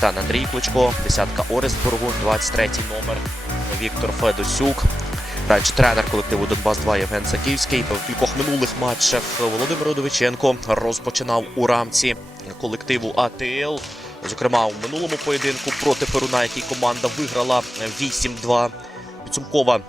Капітан Андрій Кличко, десятка Орест Боргун, 23-й номер Віктор Федосюк. Раніше тренер колективу Донбас 2 Євген Саківський. В кількох минулих матчах Володимир Удовиченко розпочинав у рамці колективу АТЛ. Зокрема, у минулому поєдинку проти Перуна, який команда виграла 8-2. Підсумкова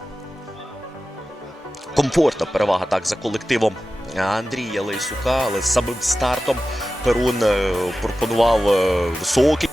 комфортна перевага так за колективом Андрія Лейсюка, але з самим стартом Перун е, пропонував е, високий.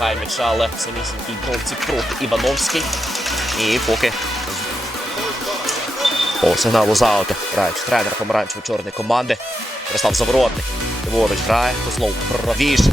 М'яча, але в самісінькій бровці проти Івановський. І поки по сигналу ауту грають тренер помаранчево-чорної команди. Ярослав Заворотний. Ліворуч грає, Козлов правіше.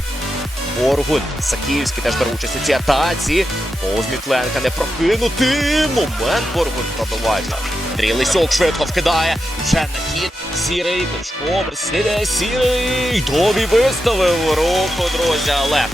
Боргун, Саківський теж бере участь у цій атаці. Повз Мітленка не прокинути. Момент Боргун пробиває. Андрій Лисюк швидко вкидає. Вже на хід. Сірий, Кличко, прислідує Сірий. Добі виставив руку, друзі, але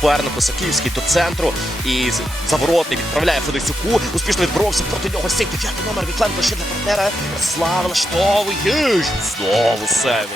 супернику Саківський до центру. І Заворотний відправляє Федосюку. Успішно відборовся проти нього. Сей дев'ятий номер Вітленко ще для партнера. Слава влаштовує. Знову сейвить.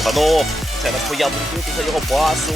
Іванов. Це появу бути за його пасу.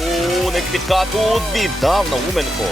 Не квітка тут віддав Науменко.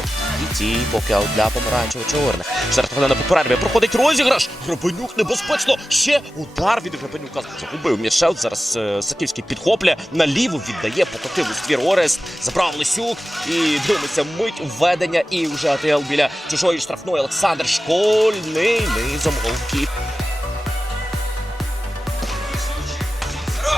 І ті поки аут для помаранчево-чорних. Четверта хвилина по перерві. Проходить розіграш. Гребенюк небезпечно. Ще удар від Гребенюка. Загубив Мішел. Зараз е, Саківський підхоплює. Наліво віддає покотив у ствір Орест. Забрав Лисюк. І дивимося мить введення. І вже АТЛ біля чужої штрафної Олександр Школьний. Низом голкіп.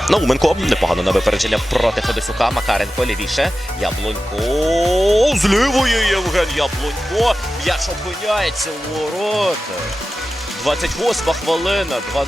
Науменко непогано на випередження проти Федосюка. Макаренко лівіше. Яблонько. З лівої Євген Яблонько. М'яч опиняється у ворота. 28 хвилина. 2-0.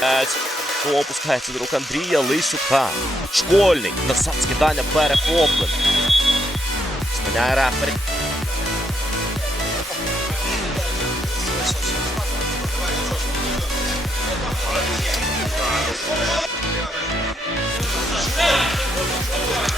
М'яч Опускається до рук Андрія Лисюка. Школьний. Назад скидання перехоплене. Спиняє рефері.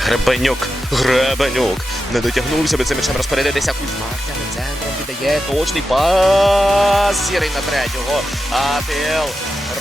Гребенюк, Гребенюк. Не дотягнувся би цим м'ячем розпорядитися. Кузьмак тягне центром, віддає точний пас. Сірий на третього. АТЛ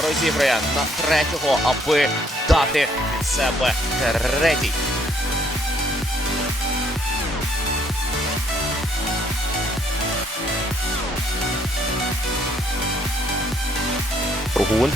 розіграє на третього, аби дати від себе третій. Ругун.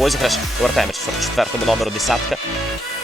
Розіграш. Повертаємося в 44-му номеру десятка.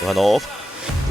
Іванов.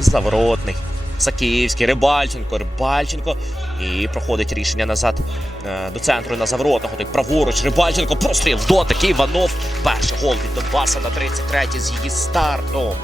Заворотний. Саківський, Рибальченко, Рибальченко. І проходить рішення назад е, до центру на Заворотного. Так праворуч. Рибальченко простріл дотик. Іванов. Перший гол від Донбаса на 33-й з її стартом.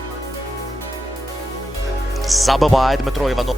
Забиває Дмитро Іванов.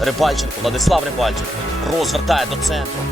Рибальченко, Владислав Рибальченко розвертає до центру.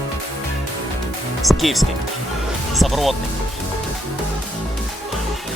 Скіфський. Завродний.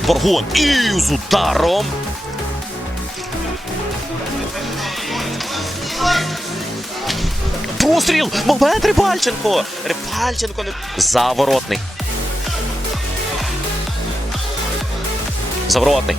Боргун. І з ударом. Простріл! Момент Рибальченко! Рибальченко не. Заворотний. Заворотний.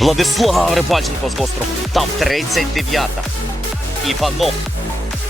Владислав Рибальченко з гострого. Там 39-та. Іванов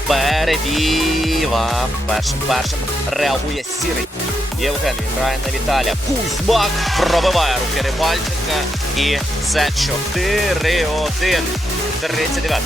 перевівав. Першим першим реагує сірий. Євген грає на Віталія. Кузьмак пробиває руки Рибальченка. І це 4-1. 39.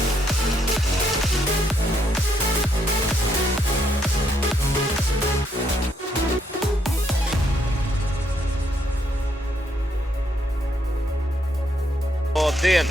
Один.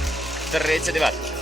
39.